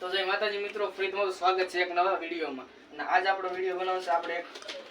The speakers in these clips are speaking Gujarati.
તો જય માતાજી મિત્રો ફરી તમારું સ્વાગત છે એક નવા વિડીયોમાં. અને આજ આપણો વીડિયો બનાવશે, આપણે એક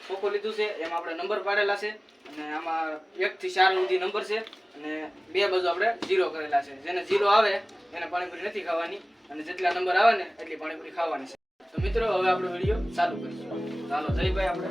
ખોખો લીધું છે, એમાં આપણે નંબર પાડેલા છે. અને આમાં એક થી ચાર સુધી નંબર છે. અને બે બાજુ આપણે ઝીરો કરેલા છે. જેને ઝીરો આવે, એને પાણીપુરી નથી ખાવાની. અને જેટલા નંબર આવે ને, એટલી પાણીપુરી ખાવાની છે. તો મિત્રો, હવે આપણો વીડિયો ચાલુ કરીશું. ચાલો જયભાઈ આપણે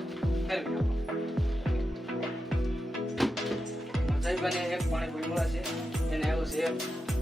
ફેરવી નાખો જયભાઈને એક પાણીપુરી મળે છે. એને એવું છે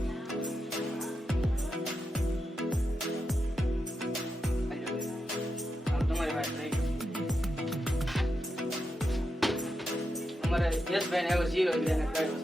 અમારે યશભાઈને આવ્યો zero એટલે એને કહ્યું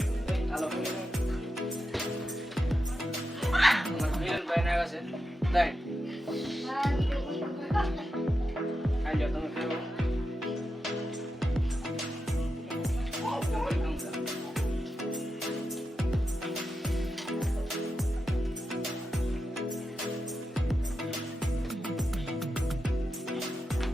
ચાલો. હાલો. અમારે આવ્યો છે ત્રણ. હાલો, તમે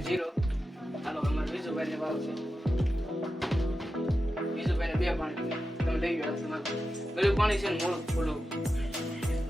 ઝીરો હાલો, અમારે વિજુભાઈને ભાવ છે. વિજુભાઈને બે પાણી તમે લઈ ગયો તમારે ગળ્યું પાણી છે ને મોડું થોડું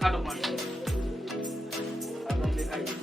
ખાટું પાણી છે. છે.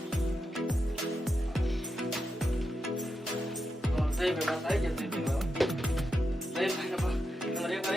જયભાઈ પાસે આવી જાય જયભાઈ ભાવ દહીં પાસે તમારે એક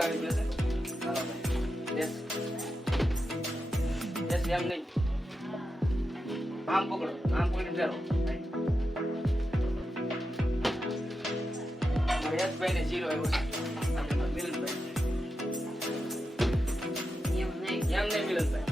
આવી ગયો છે. ભાઈ. યસ યસ એમ નહીં. આમ પકડો આમ પકડીને ફેરો યશભાઈ ને જીરો આવ્યો છે. મિલનભાઈ એમ નહીં મિલનભાઈ.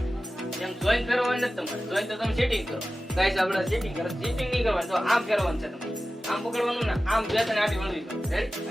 એમ જોઈન કરવાનું નથી તમારે. જોઈન તો તમે સેટિંગ કરો. ગાઈસ આપણે સેટિંગ કરો. સેટિંગ નહીં કરવાનું તો આમ ફેરવાનું છે તમારે. આમ પકડવાનું ને આમ બે તને આટી વળવી કરો. રેડી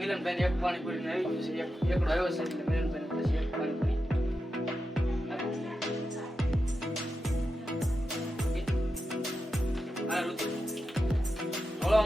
મિલનભાઈ એક પાણીપુરી ને આવી ગયું છે. એક એકડો આવ્યો છે. એટલે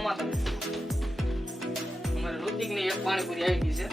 અમારે ઋતિકની એક પાણીપુરી આવી ગઈ છે.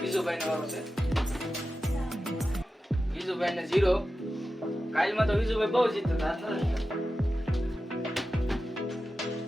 બીજુભાઈ નો છે. બીજુભાઈ ઝીરો કાલમાં તો બીજુભાઈ બહુ જીતતો હતા.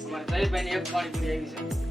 અમારે જયભાઈ ની એક આવી છે.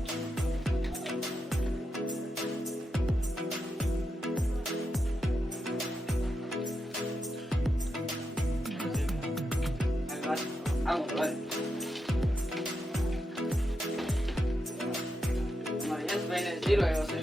યશભાઈ આવ્યો છે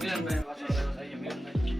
મિલનભાઈ પાછો આવ્યો છે મિલનભાઈ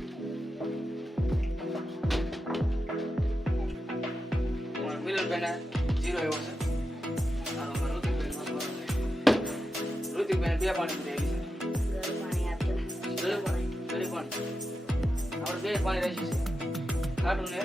અમારે મિલનભાઈ ને ઝીરો આવ્યો છે હાલો, અમારે ઋતિકભાઈ પાછો આવ્યો છે. ઋતિકભાઈ ને બે પાણી આવી છે આપણે બે પાણી રહેશે ખાટું ને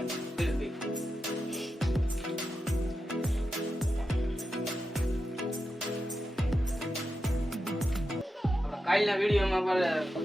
કાલના વિડીયોમાં આપણે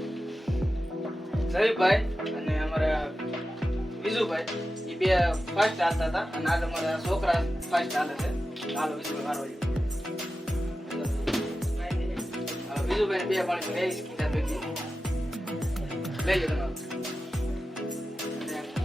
જયભાઈ અને અમારા વિજુભાઈ, એ બે ફર્સ્ટ હાલતા હતા અને આજે અમારા છોકરા ફર્સ્ટ હાલે છે. હાલો, વિજુભાઈ, મારો હાલો વિજુભાઈ બે પાણી લઈ કીધા ભેગી. લઈ તમારું.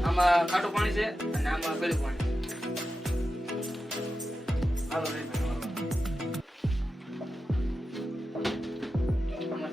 આમાં ખાટું પાણી છે અને આમાં ગળ્યું પાણી. હાલો જયભાઈ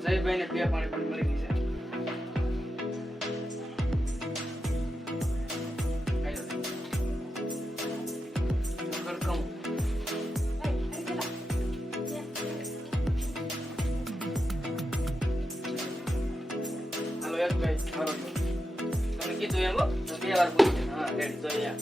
જયભાઈ ને બે પાણી પણ મળી ગઈ છે. કીધું એમ બે વાર તો અહીંયા.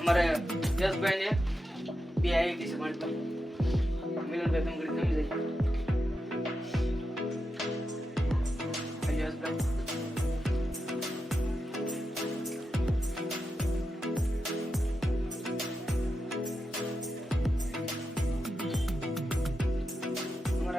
અમારે યશભાઈ ને બે આવી ગઈ છે, મળતા. મિલનભાઈ તમે કરી થમી જાય યશભાઈ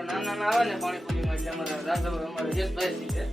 નાના આવે ને પાણીપુરીમાં, એટલે અમારા દાદા અમારા યશભાઈ છે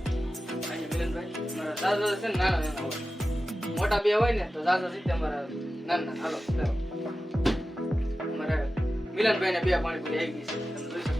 અહીંયા મિલનભાઈ અમારા દાદા છે ને નાના મોટા બે હોય ને, તો દાદા છે અમારા નાના હાલો અમારા મિલનભાઈ ને બે પાણીપુરી આવી ગઈ છે. તમે જોઈ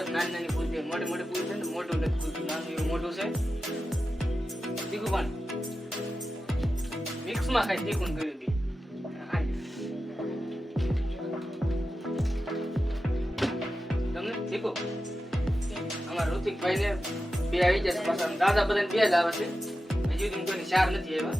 આવડા નાની નાની પૂલ છે. મોટી મોટી છે ને મોટું નથી પૂલતું નાનું એવું મોટું છે? તીખું પણ મિક્સમાં ખાઈ તીખું કર્યું હતી. તમને તીખું અમારા ઋતિકભાઈ ને બે આવી જશે પાછા. દાદા બધાને બે જ આવે છે. હજી સુધી કોઈની ચાર નથી આવ્યા.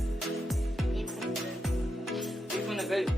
તીખું ને કહ્યું.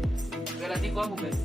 પેલા તીખું આપું પેલા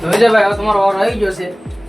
તો હવે તમારો વારો આવી ગયો છે.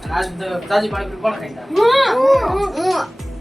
આજ તાજી પાણી કોણ ખાઈ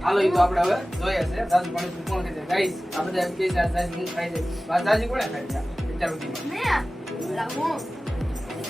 હાલો ઈ તો આપણે હવે જોઈએ છે. તાજી પાણી કોણ ખાઈ ગાઈસ આ બધા એમ છે આ તાજી હું ખાઈ આ તાજી કોણે ખાઈ જાય વિચાર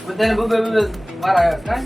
બધાને બબે બબે આવ્યા છે કાં?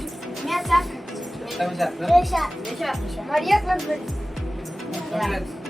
તમે.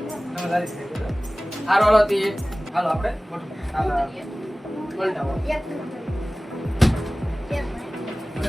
હારો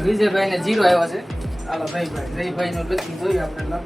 વિજયભાઈ ને જીરો આવ્યો છે. હાલો ભાઈ ભાઈ નું લખી જોઈએ આપણે.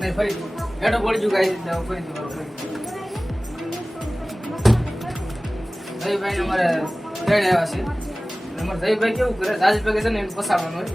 નહીં, ફરી હેડો પડી ચુકા છે ફરી જયભાઈ અમારે ત્રણ આવ્યા છે. અમારે જયભાઈ કેવું કરે રાજભાઈ છે ને એને પસાડવાનું હોય.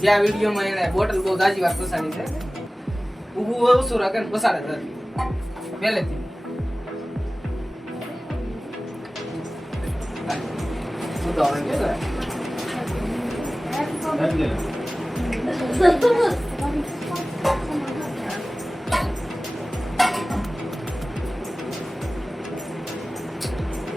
ત્યાં વિડીયોમાં એને બોટલ બહુ તાજી વાર પસાડી છે. ઊભું ઓછું રાખે ને પસાડે તરત પહેલેથી શું તો હવે શું કરે?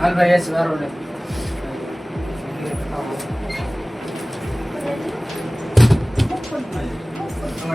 હાલ ભાઈ યસ વારો લે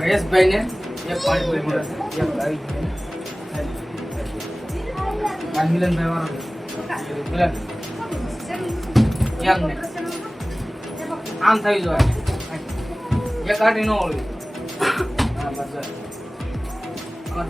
અમારે યશભાઈ ને એક પાણીપુરી મળે છે. એક ગયું આ મિલનભાઈ વાળો. મિલન એમ ને આમ થઈ જાય એક આટી ન ઓળવી.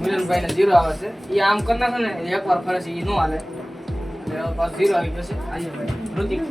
મિલનભાઈ ને જીરો આવે છે. એ આમ કરી નાખે ને એક વાર ફરે છે એ ન હાલે. એટલે જીરો આવી જશે. આજે ભાઈ. ઋતિક.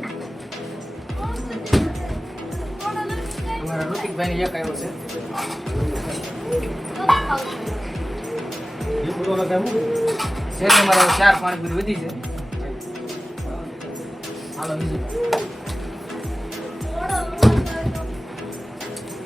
અમારા ઋતિકભાઈ ને એક આવ્યો છે. શેરને મારા ચાર પાણીપુરી વધી છે. હાલો બીજું.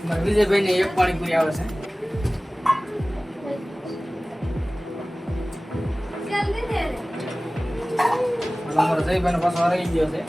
મારા વિજયભાઈ ને એક પાણીપુરી આવે છે. અમારો જયભાઈ પાછો રહી ગયો છે.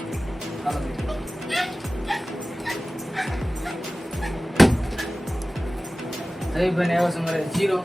જયભાઈ ને આવ્યો છે મારે જીરો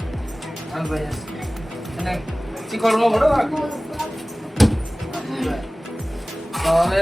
હાલ ભાઈ યસ. અને શીખવાડવું ન પડે બરાબર? તો હવે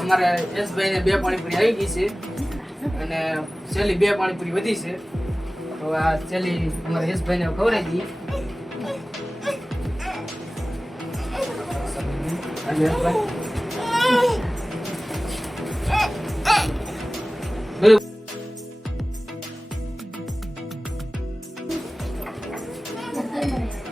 અમારે યશભાઈ ને બે પાણીપુરી આવી ગઈ છે અને છેલ્લી બે પાણીપુરી વધી છે તો આ છેલ્લી અમારે યશભાઈને ખવડાવી દઈએ યશભાઈ.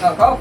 ખાઓ.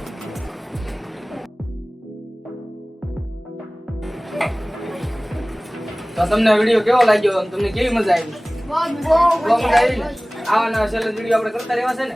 તો તમને વીડિયો કેવો લાગ્યો અને તમને કેવી મજા આવી? બહુ મજા આવી ને? આવા. ચેલેન્જ વીડિયો આપણે કરતા રહેવા છે ને?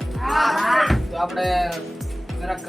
તો આપણે જરાક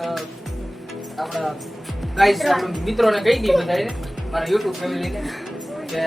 આપણા ગાઈસ આપણા મિત્રોને કહી દઈએ બધાને મારા યુટ્યુબ ફેમિલીને કે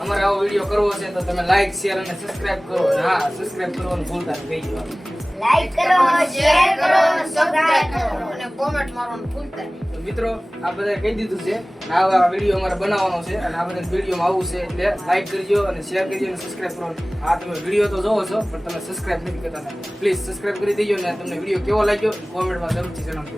અમારે આવો વીડિયો કરવો છે તો તમે લાઈક શેર અને સબસ્ક્રાઇબ કરો. હા સબસ્ક્રાઇબ કરવાનું ભૂલતા નહીં કહી દો લાઈક કરો શેર કરો સબસ્ક્રાઇબ કરો. અને કોમેન્ટ મારવાનું ભૂલતા નહીં. મિત્રો આ બધા કહી દીધું છે આવા વીડિયો અમારે બનાવવાનો છે અને આ બધા વિડીયોમાં આવવું છે એટલે લાઈક કરજો અને શેર કરજો અને સબસ્ક્રાઇબ કરો. આ તમે વીડિયો તો જોવો છો પણ તમે સબસ્ક્રાઇબ નથી કરતા. પ્લીઝ સબસ્ક્રાઇબ કરી દેજો અને તમને વીડિયો કેવો લાગ્યો કોમેન્ટમાં જરૂરથી જણાવજો.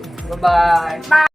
બાય